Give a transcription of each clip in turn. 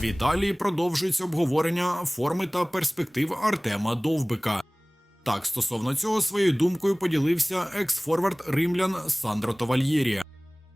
В Італії продовжується обговорення форми та перспектив Артема Довбика. Так, стосовно цього своєю думкою поділився екс-форвард римлян Сандро Товальєрі.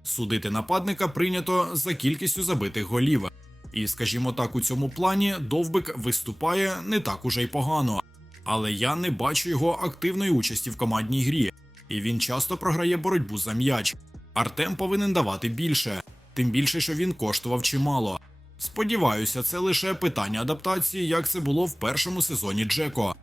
Судити нападника прийнято за кількістю забитих голів. І, скажімо так, у цьому плані Довбик виступає не так уже й погано. Але я не бачу його активної участі в командній грі, і він часто програє боротьбу за м'яч. Артем повинен давати більше, тим більше, що він коштував чимало. Сподіваюся, це лише питання адаптації, як це було в першому сезоні Джеко.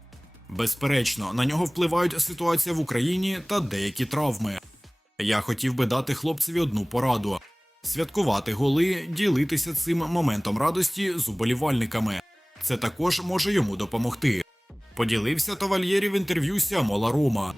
Безперечно, на нього впливають ситуація в Україні та деякі травми. Я хотів би дати хлопцеві одну пораду: святкувати голи, ділитися цим моментом радості з уболівальниками. Це також може йому допомогти. Поділився Товальєрі в інтерв'ю Сіамола Рома.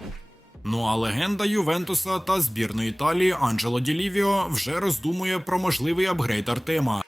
Ну а легенда Ювентуса та збірної Італії Анджело Ділівіо вже роздумує про можливий апгрейд Артема.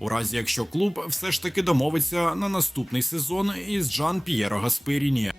У разі якщо клуб все ж таки домовиться на наступний сезон із Джан П'єро Гасперіні,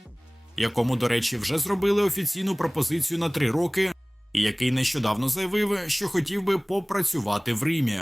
якому, до речі, вже зробили офіційну пропозицію на три роки, і який нещодавно заявив, що хотів би попрацювати в Римі.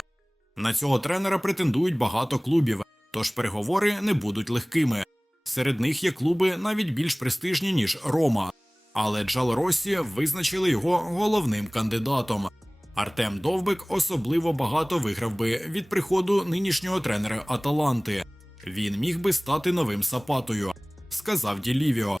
На цього тренера претендують багато клубів, тож переговори не будуть легкими. Серед них є клуби навіть більш престижні, ніж Рома. Але Джалоросі визначили його головним кандидатом. Артем Довбик особливо багато виграв би від приходу нинішнього тренера Аталанти. Він міг би стати новим сапатою, сказав Ділівіо.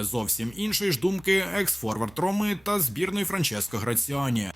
Зовсім іншої ж думки екс-форвард Роми та збірної Франческо Граціані.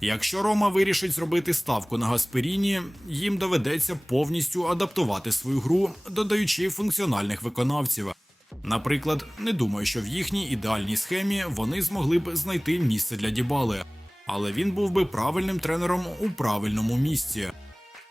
Якщо Рома вирішить зробити ставку на Гасперіні, їм доведеться повністю адаптувати свою гру, додаючи функціональних виконавців. Наприклад, не думаю, що в їхній ідеальній схемі вони змогли б знайти місце для Дібали, але він був би правильним тренером у правильному місці.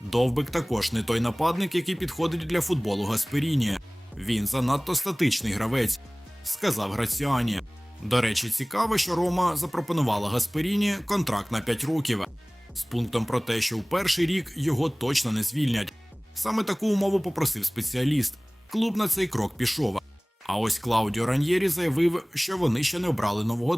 Довбик також не той нападник, який підходить для футболу Гасперіні. Він занадто статичний гравець, сказав Граціані. До речі, цікаво, що Рома запропонувала Гасперіні контракт на 5 років з пунктом про те, що у перший рік його точно не звільнять. Саме таку умову попросив спеціаліст. Клуб на цей крок пішов. А ось Клаудіо Раньєрі заявив, що вони ще не обрали нового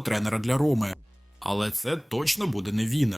тренера для Роми. Але це точно буде не він.